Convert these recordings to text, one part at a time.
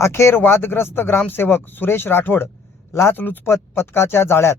अखेर वादग्रस्त ग्रामसेवक सुरेश राठोड लाचलुचपत पथकाच्या जाळ्यात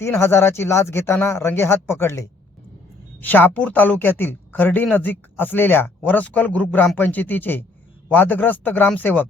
तीन हजाराची लाच घेताना रंगेहात पकडले. शहापूर तालुक्यातील खर्डी नजीक असलेल्या वरसकल ग्रुप ग्रामपंचायतीचे वादग्रस्त ग्रामसेवक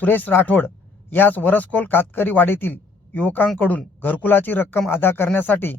सुरेश राठोड यास वरसकोल कातकरी वाडीतील युवकांकडून घरकुलाची रक्कम अदा करण्यासाठी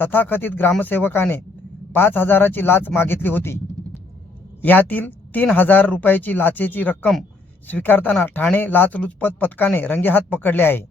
तथाकथित ग्रामसेवकाने पाच हजाराची लाच मागितली होती. यातील तीन हजार रुपयाची लाचेची रक्कम स्वीकारताना ठाणे लाचलुचपत पथकाने रंगेहात पकडले आहे.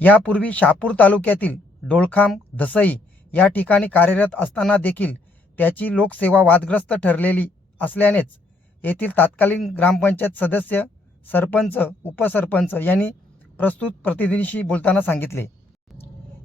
यापूर्वी शापूर तालुक्यातील डोळखाम धसई या ठिकाणी कार्यरत असताना देखील त्याची लोकसेवा वादग्रस्त ठरलेली असल्यानेच येथील तत्कालीन ग्रामपंचायत सदस्य सरपंच उपसरपंच यांनी प्रस्तुत प्रतिनिधीशी बोलताना सांगितले.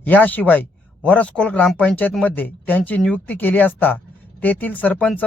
याशिवाय वरसकोल ग्रामपंचायतमध्ये त्यांची नियुक्ती केली असता तेथील सरपंच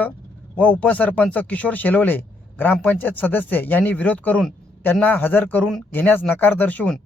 व उपसरपंच किशोर शेलवले ग्रामपंचायत सदस्य यांनी विरोध करून त्यांना हजर करून घेण्यास नकार दर्शवून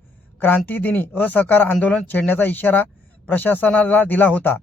क्रांतीदिनी असहकार आंदोलन छेडण्याचा इशारा प्रशासनाला दिला होता.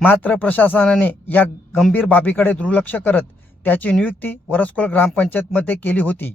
मात्र प्रशासनाने या गंभीर बाबीकडे दुर्लक्ष करत त्याची नियुक्ती वरसकोल ग्रामपंचायतमध्ये केली होती.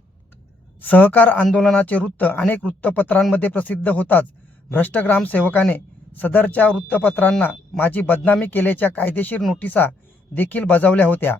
सहकार आंदोलनाचे वृत्त अनेक वृत्तपत्रांमध्ये प्रसिद्ध होताच. भ्रष्ट ग्रामसेवकाने सदरच्या वृत्तपत्रांना माझी बदनामी केल्याच्या कायदेशीर नोटिसा देखील बजावल्या होत्या.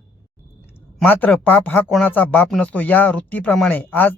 मात्र पाप हा कोणाचा बाप नसतो या वृत्तीप्रमाणे आज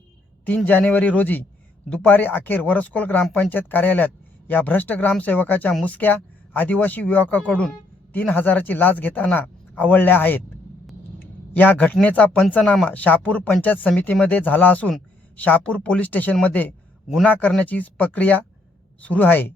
तीन जानेवारी रोजी दुपारी अखेर वरसकोल ग्रामपंचायत कार्यालयात या भ्रष्ट ग्रामसेवकाच्या मुसक्या आदिवासी युवकाकडून तीन हजाराची लाच घेताना आवडल्या आहेत. या घटनेचा पंचनामा शापूर पंचायत समितीमध्ये झाला असून शापूर पोलीस स्टेशनमध्ये गुन्हा करण्याची प्रक्रिया सुरू आहे.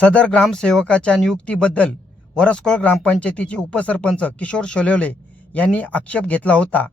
सदर ग्रामसेवकाच्या नियुक्तीबद्दल वरसकोळ ग्रामपंचायतीचे उपसरपंच किशोर शोलेवले यांनी आक्षेप घेतला होता.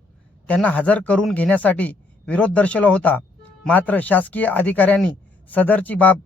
त्यांना हजर करून घेण्यासाठी विरोध दर्शवला होता. मात्र शासकीय अधिकाऱ्यांनी सदरची बाब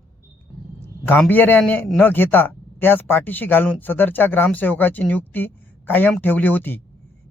गांभीर्याने न घेता त्यास पाठीशी घालून सदरच्या ग्रामसेवकाची नियुक्ती कायम ठेवली होती.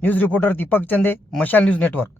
न्यूज रिपोर्टर दीपक चंदे मशाल न्यूज नेटवर्क.